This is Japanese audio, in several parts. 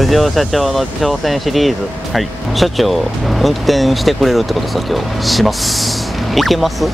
藤尾社長の挑戦シリーズ。はい。社長運転してくれるってことさ今日。しますいけます？い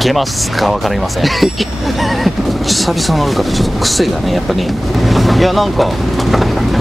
けますか？分かりません。久々乗るからちょっと癖がねやっぱりいやなんか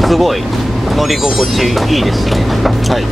すごい乗り心地いいですね。はい。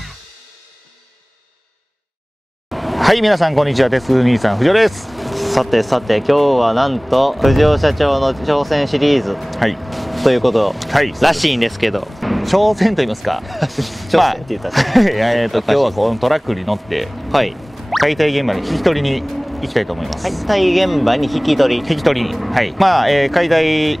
はい皆さんこんにちは。鉄兄さん藤尾ですさてさて今日はなんと藤尾社長の挑戦シリーズ。はい。ということはい。らしいんですけど。挑戦と言いますか。挑戦って言ったら、まあ えーと今日はこのトラックに乗ってはい。解体現場に引き取りに行きたいと思います、解体現場に引き取り。引き取りに。はい。まあ、えー解体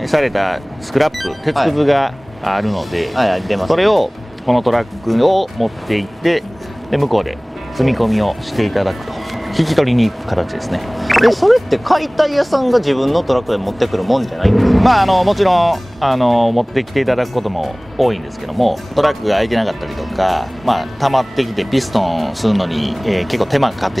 されたスクラップ鉄くずがあるので、はいはい出ますそれをこのトラックを持って行ってで向こうで積み込みをしていただくと引き取りに行く形ですね。えそれって解体屋さんが自分のトラックで持ってくるもんじゃないんですか？まああのもちろんあの持ってきていただくことも多いんですけどもトラックが空いてなかったりとかまあ溜まってきてピストンするのに、えー結構手間がかかって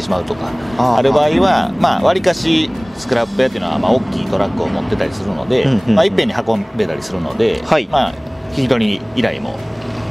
しまうとかある場合はまあわりかしスクラップ屋っていうのはまあ大きいトラックを持ってたりするので、うんうんうん。まあ、いっぺんに運べたりするので、はい。まあ引き取り依頼も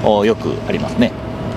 およくありますね。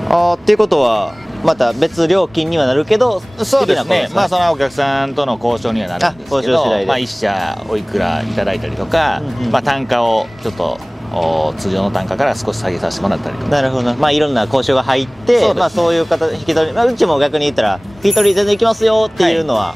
あーっていうことはまた別料金にはなるけどそうですね。まあそののお客さんとの交渉にはなるんですけあ交渉次第で。どまあ、一社おいくらいただいたりとか、うんうんまあ、単価をちょっとお通常の単価から少し下げさせてもらったりとか。なるほど。なまあいろんな交渉が入ってそうね。まあそういう方引き取り、まあ、うちも逆に言ったら引き取り全然行きますよっていうのは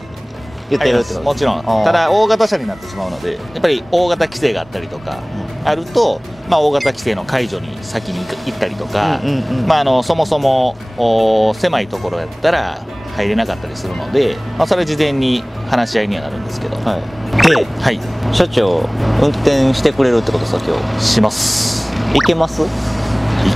言ってるってこともちろん。ただ大型車になってしまうのでやっぱり大型規制があったりとかあると、まあ、大型規制の解除に先に行ったりとか、まあ、あのそもそもお狭いところやったら入れなかったりするので、まあ、それ事前に話し合いにはなるんですけど。はい。ではい。社長運転してくれるってことさ今します。日いけます？い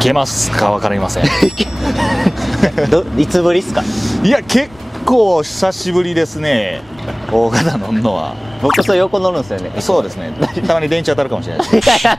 けますか分かりません。どいつぶりっすか？いや結構久しぶりですね大型乗るのは。僕それ横乗るんですよね。そうですね。たまに電池当たるかもしれないです。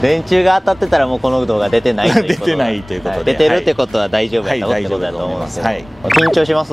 電柱が当たってたらもうこの動画出てないということ出てないということで。は出てるってことは大丈夫やったはい。ってことだと思いますけど、はい。緊張します？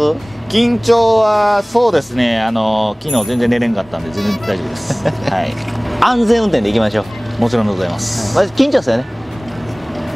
緊張はそうですね。あの昨日全然寝れんかったんで全然大丈夫です。はい。安全運転で行きましょう、もちろんでございます、まず緊張ですよね。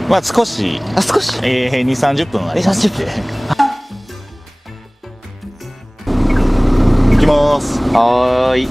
まあ少し、あ少し。えー、2 3 0分ありますんで。行きます。はーい。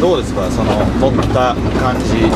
どうですか？その乗った感じ。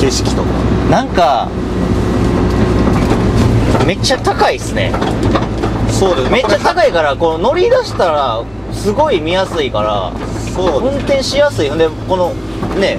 景色とか。なんかめっちゃ高いっすね。そうです。めっちゃ高いからこの乗り出したらすごい見やすいからそう運転しやすい。ほんでこのね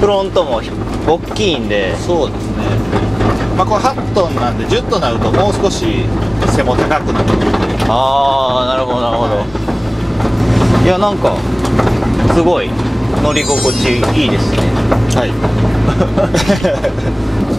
フロントも大きいんで。そうですねまあこれ8トンなんで10トンになるともう少し背も高くなってくる。ああなるほどなるほど。いやなんかすごい乗り心地いいですね。はい。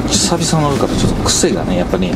久々乗るからちょっと癖がねやっぱり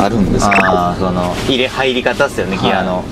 あるんですけど。ああその入れ入り方っすよねギアの、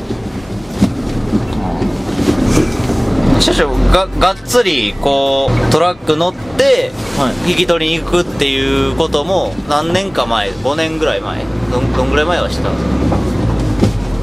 少々ががっつりこうトラック乗っては引き取りに行くっていうことも何年か前5年ぐらい前どんどんぐらい前はしてたんです？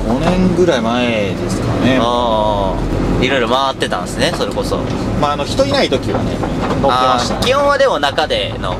か5年ぐらい前ですかね。ああいろいろ回ってたんですねそれこそ。まああの人いない時はね乗ってました。ね基本はでも中での。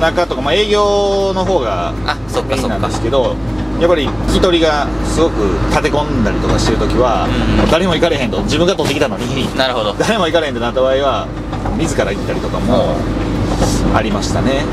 中とか、まあ、営業の方があそっかそっか。ですけどやっぱり引き取りがすごく立て込んだりとかしてる時は、うん誰も行かれへんと。自分が取ってきたのに。なるほど。誰も行かれへんってなった場合は自ら行ったりとかもありましたね。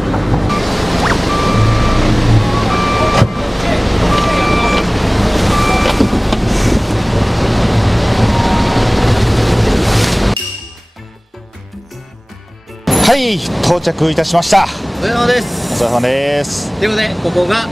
はい到着いたしました。お疲れ様です。お疲れ様です。ということでここが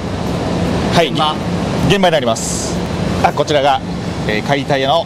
はい。現場現場になります。あこちらが、えー解体屋の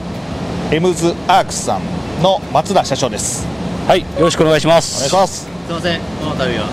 エムズアークスさんの松田社長です。はい、よろしくお願いしまお願いす。します。すいません。この度は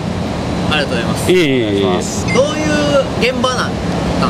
ありがとうございます。いえいえどういう現場なんですか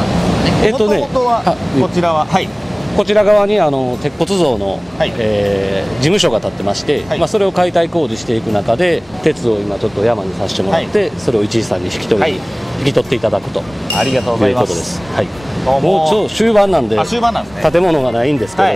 ね。えっとね。こちらははいこちら側にあの鉄骨造の、はい。えー事務所が建ってまして、はい。まあ、それを解体工事していく中で鉄を今ちょっと山にさせてもらって、それを一時さんに引き取り、はい。引き取っていただくと。ありがとうございいうまことです。す。はい、も。もうちょ終盤なんであ終盤なんですね。建物がないんですけど、は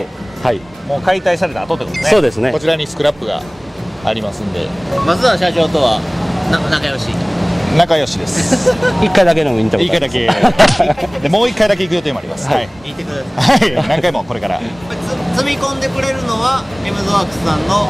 はい。いもう解体された後ってことですね。そうですね。こちらにスクラップがありますんで。松田社長とはな仲良し仲良しです。一回だけの見に行ったこと一回だけ。でもう一回だけ行く予定もあります。はい、言ってください。はい、何回もこれから。積み込んでくれるのはエムズワークスさんの、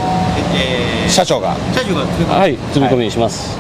えー、社長が。社長が積み込むはい。積み込みにします、すい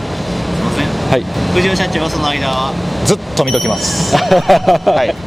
ません。はい。藤尾社長はその間は。ずっと見ときます。はい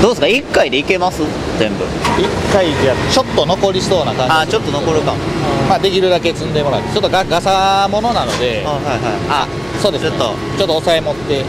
どうですか？1回でいけます？全部。一回じゃちょっと残りそうな感じ。あちょっと残るかも。まあできるだけ積んでもらってちょっとガガサものなので。あはいはい。あそうです、ね、ちょっと。ちょっと抑え持って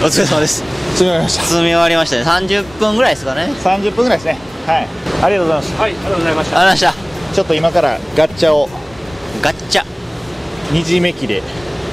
お疲れ様です。積み終わりました。積み終わりましたね。30分ぐらいですかね。30分ぐらいですね。はい。ありがとうございましはいありがとうございました。ありがとうございました。ちょっと今からガッチャを。たガッチャ。二次目機で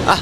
あ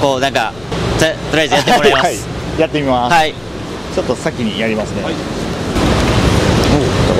こうなんかととりあえずやってもらいます。はい、やってみます、はい。ちょっと先にやりますね、はい。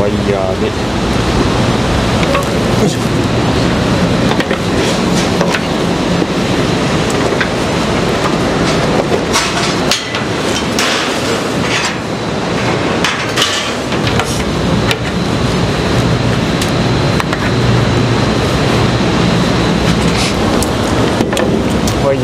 ワイヤーで。よいしょ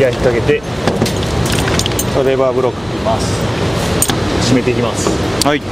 ワイヤー引っ掛けてレバーブロック。いきます締めていきます。はい。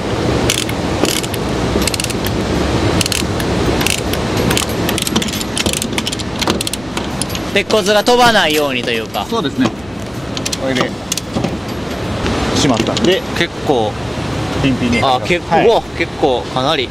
鉄骨が飛ばないようにというか。そうですね。これで。閉まったんで。結構ピンピンに。あ結構、はい。うわ結構かなり。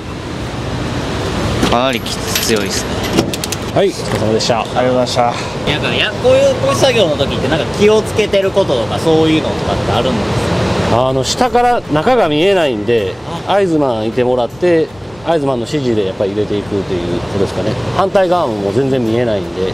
かなりきつ強いですねはい。お疲れ様でした。ありがとうございました。なんかやこういうこういう作業の時ってなんか気をつけてることとかそういうのとかってあるんですか？あの下から中が見えないんでアイズマンいてもらってアイズマンの指示でやっぱり入れていくということですかね。反対側ももう全然見えないんで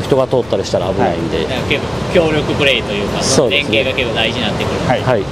人が通ったりしたら危ないんで、なんか結構協力プレイというかそうね。連携が結構大事になってくる。はい、はい。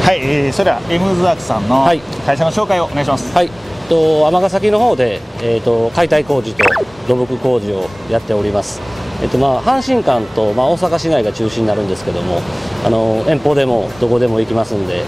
はい。えーそれではエムズワークさんのはい。会社の紹介をお願いします。はいと尼崎の方で、えー、と解体工事と土木工事をやっております、えっとまあ、阪神間と、まあ、大阪市内が中心になるんですけどもあの遠方でもどこでも行きますんで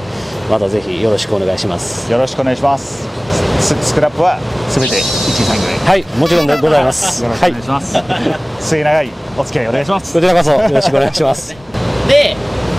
またぜひよろしくお願いします。よろしくお願いします。ススクラップはすべて123ぐらいはいもちろんでございます。よろしくはいお願いします、末永いお付き合いお願いします。こちらこそよろしくお願いします。で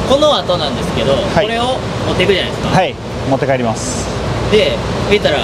この後なんですけど、い。これを持っていくじゃないですか、はい持って帰ります。で見たら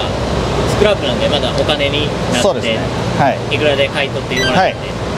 スクラップなんでまだお金になって、そうですね。はい。いくらで買い取ってもらって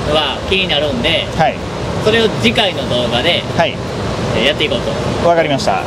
のが気になるんではい。それを次回の動画ではい。えーやっていこうと。わかりました。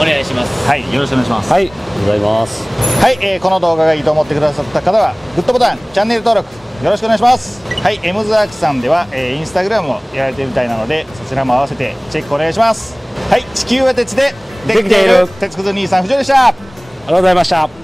お願いします。はい。よろしくお願いします。はい。ありがとうございます。はい、えーこの動画がいいと思ってくださった方はグッドボタンチャンネル登録よろしくお願いします。はい。エムズアークさんでは、えーインスタグラムをやられてるみたいなのでそちらも合わせてチェックお願いします。はい。地球は鉄でできている。できている。鉄くず兄さん藤尾でした。ありがとうございました